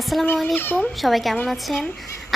আসসালামু আলাইকুম, সবাই কেমন আছেন?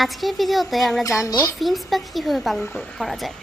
আজকের ভিডিওতে আমরা জানব ফিন্স পাখি কীভাবে পালন করা যায়।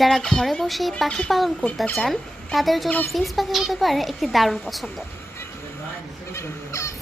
যারা ঘরে বসেই পাখি পালন করতে চান, তাদের জন্য ফিন্স পাখি হতে পারে একটি দারুণ পছন্দ।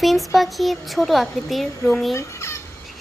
ফিন্স পাখি ছোট আকৃতির, রঙিন,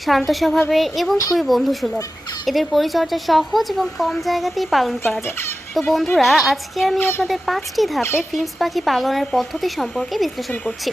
শান্ত স্বভাবের এবং খুবই বন্ধুসুলভ। এদের পরিচর্যা সহজ এবং কম জায়গাতেই পালন করা যায়। তো বন্ধুরা, আজকে আমি আপনাদের পাঁচটি ধাপে ফিন্স পাখি পালনের পদ্ধতি সম্পর্কে বিশ্লেষণ করছি।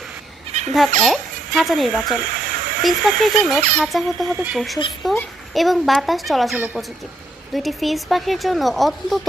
ধাপ এক, খাঁচা নির্বাচন। ফিন্স পাখির জন্য খাঁচা হতে হবে প্রশস্ত এবং বাতাস চলাচল উপযোগী। দুইটি ফিন্স পাখির জন্য অন্তত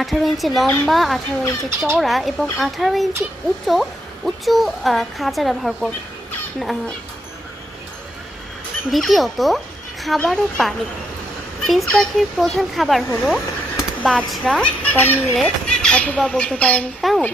আঠারো ইঞ্চি লম্বা, আঠারো ইঞ্চি চওড়া এবং আঠারো ইঞ্চি উঁচু উঁচু খাঁচা ব্যবহার করব। দ্বিতীয়ত, খাবার ও পানি। ফিন্স পাখির প্রধান খাবার হলো বাজরা বা মিলেট অথবা বলতে পারেন কাউন।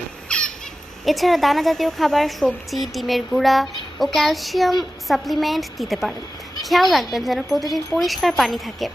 এছাড়া দানা জাতীয় খাবার, সবজি, ডিমের গুঁড়া ও ক্যালসিয়াম সাপ্লিমেন্ট দিতে পারেন। খেয়াল রাখবেন যেন প্রতিদিন পরিষ্কার পানি থাকে।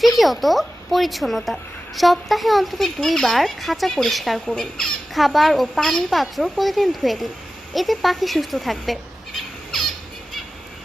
তৃতীয়ত, পরিচ্ছন্নতা। সপ্তাহে অন্তত দুইবার খাঁচা পরিষ্কার করুন। খাবার ও পানির পাত্র প্রতিদিন ধুয়ে দিন। এতে পাখি সুস্থ থাকবে।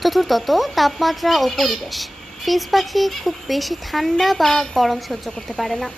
চতুর্থত, তাপমাত্রা ও পরিবেশ। ফিস পাখি খুব বেশি ঠান্ডা বা গরম সহ্য করতে পারে না।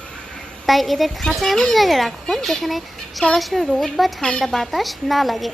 তাই এদের খাঁচা এমন জায়গায় রাখুন যেখানে সরাসরি রোদ বা ঠান্ডা বাতাস না লাগে।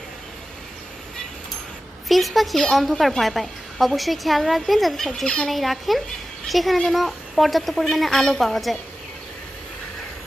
ফিস পাখি অন্ধকার ভয় পায়। অবশ্যই খেয়াল রাখবেন যাতে যেখানেই রাখেন, সেখানে যেন পর্যাপ্ত পরিমাণে আলো পাওয়া যায়।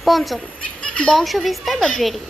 পঞ্চম বংশ বিস্তার বা ব্রিডিং।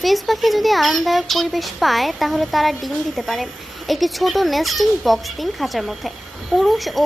ফিস পাখি যদি আরামদায়ক পরিবেশ পায়, তাহলে তারা ডিম দিতে পারে। একটি ছোট নেস্টিং বক্স দিন খাঁচার মধ্যে। পুরুষ ও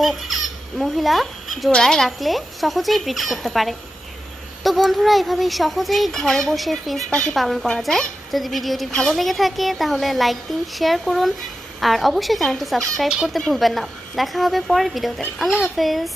মহিলা জোড়ায় রাখলে সহজেই ব্রিড করতে পারে। তো বন্ধুরা, এভাবেই সহজেই ঘরে বসে ফিন্স পাখি পালন করা যায়। যদি ভিডিওটি ভালো লেগে থাকে, তাহলে লাইক দিন, শেয়ার করুন। আর অবশ্যই চ্যানেলটি সাবস্ক্রাইব করতে ভুলবেন না। দেখা হবে পরের ভিডিওতে। আল্লাহ হাফেজ।